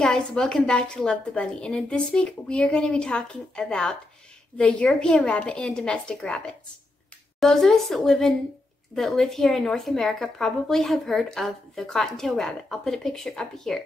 guys, welcome back to Love the Bunny. And in this week, we are going to be talking about the European rabbit and domestic rabbits. Those of us that live in that live here in North America probably have heard of the cottontail rabbit. I'll put a picture up here.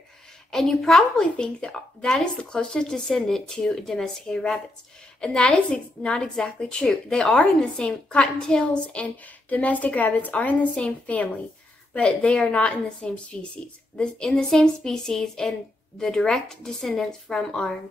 And you probably think that that is the closest descendant to domesticated rabbits. And that is ex not exactly true. They are in the same, cottontails and domestic rabbits are in the same family, but they are not in the same species. This, in the same species and the direct descendants from our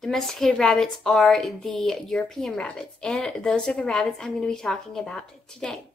domesticated rabbits are the European rabbits. And those are the rabbits I'm going to be talking about today.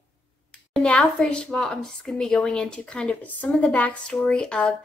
Now, first of all, I'm just going to be going into kind of some of the backstory of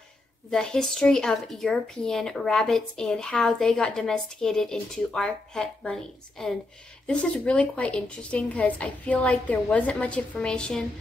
the history of European rabbits and how they got domesticated into our pet bunnies. And this is really quite interesting because I feel like there wasn't much information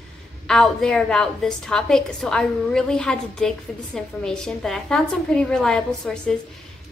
out there about this topic, so I really had to dig for this information, but I found some pretty reliable sources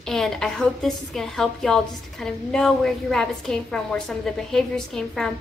and I hope this is going to help y'all just to kind of know where your rabbits came from, where some of the behaviors came from,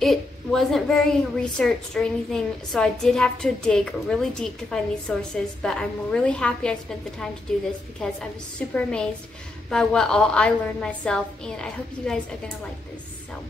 it wasn't very researched or anything, so I did have to dig really deep to find these sources, but I'm really happy I spent the time to do this because I was super amazed by what all I learned myself, and I hope you guys are going to like this. So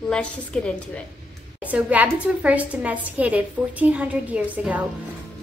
let's just get into it. So rabbits were first domesticated 1400 years ago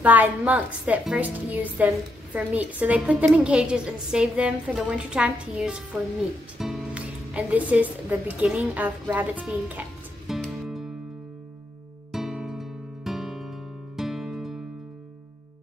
by monks that first used them for meat. So they put them in cages and saved them for the wintertime to use for meat. And this is the beginning of rabbits being kept.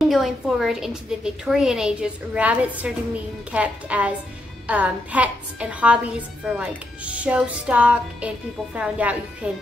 Going forward into the Victorian ages, rabbits started being kept as um, pets and hobbies for like show stock and people found out you can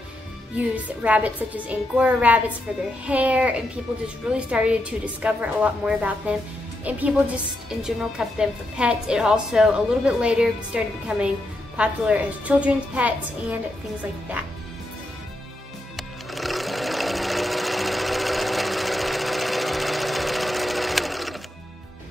use rabbits such as Angora rabbits for their hair and people just really started to discover a lot more about them and people just in general kept them for pets. It also a little bit later started becoming popular as children's pets and things like that.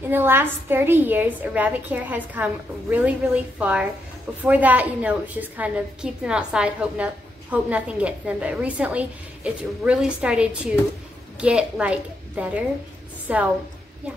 In the last 30 years, rabbit care has come really, really far. Before that, you know, it was just kind of keep them outside, hope, no, hope nothing gets them. But recently, it's really started to get, like, better. So, yeah.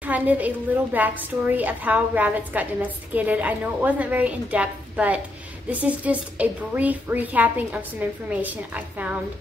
Kind of a little backstory of how rabbits got domesticated. I know it wasn't very in-depth, but this is just a brief recapping of some information I found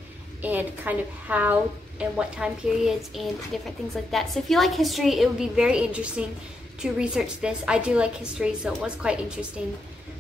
and kind of how and what time periods and different things like that. So if you like history, it would be very interesting to research this. I do like history, so it was quite interesting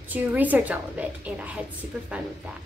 to research all of it, and I had super fun with that.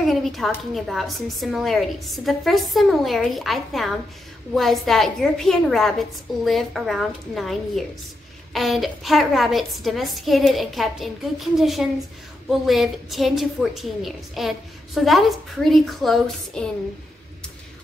We're going to be talking about some similarities. So the first similarity I found was that European rabbits live around nine years, and pet rabbits domesticated and kept in good conditions will live 10 to 14 years. And so that is pretty close in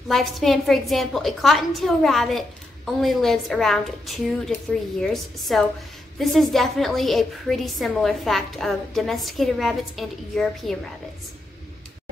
lifespan. For example, a cottontail rabbit only lives around two to three years. So this is definitely a pretty similar fact of domesticated rabbits and European rabbits.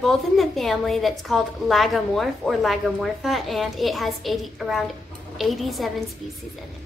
Both in the family that's called Lagomorph or Lagomorpha and it has 80, around 87 species in it.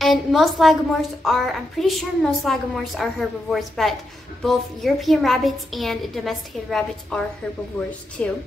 And most lagomorphs are, I'm pretty sure most lagomorphs are herbivores, but both European rabbits and domesticated rabbits are herbivores too.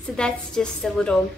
So that's just a little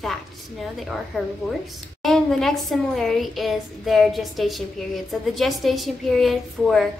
fact, you know, they are herbivores. And the next similarity is their gestation period. So the gestation period for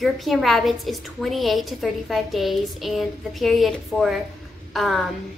European rabbits is 28 to 35 days, and the period for um,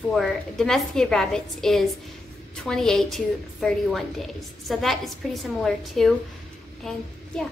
for domesticated rabbits is 28 to 31 days. So that is pretty similar too. And yeah.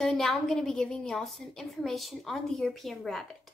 So now I'm going to be giving y'all some information on the European rabbit.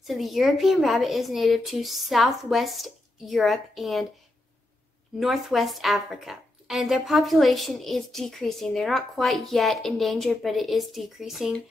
So the European rabbit is native to southwest Europe and northwest Africa. And their population is decreasing. They're not quite yet endangered, but it is decreasing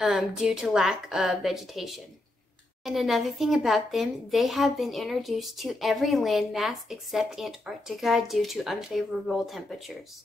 um, due to lack of vegetation. And another thing about them, they have been introduced to every landmass except Antarctica due to unfavorable temperatures.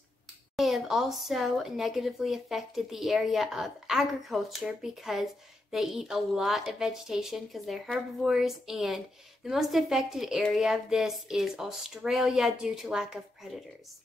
They have also negatively affected the area of agriculture because they eat a lot of vegetation because they're herbivores and the most affected area of this is Australia due to lack of predators.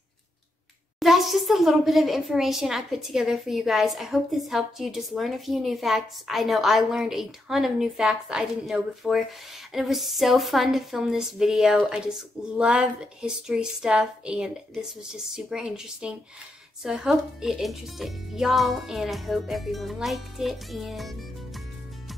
that's just a little bit of information I put together for you guys. I hope this helped you just learn a few new facts. I know I learned a ton of new facts that I didn't know before, and it was so fun to film this video. I just love history stuff, and this was just super interesting. So I hope it interested y'all, and I hope everyone liked it, and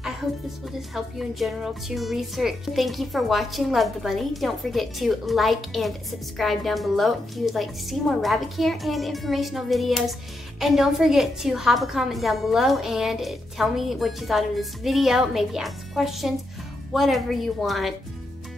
I hope this will just help you in general to research. Thank you for watching Love the Bunny. Don't forget to like and subscribe down below if you would like to see more rabbit care and informational videos. And don't forget to hop a comment down below and tell me what you thought of this video. Maybe ask questions, whatever you want.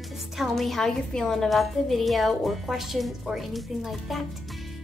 Just tell me how you're feeling about the video or questions or anything like that.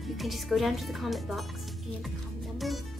You can just go down to the comment box and comment down below.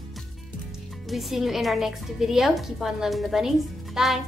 We'll be seeing you in our next video. Keep on loving the bunnies. Bye.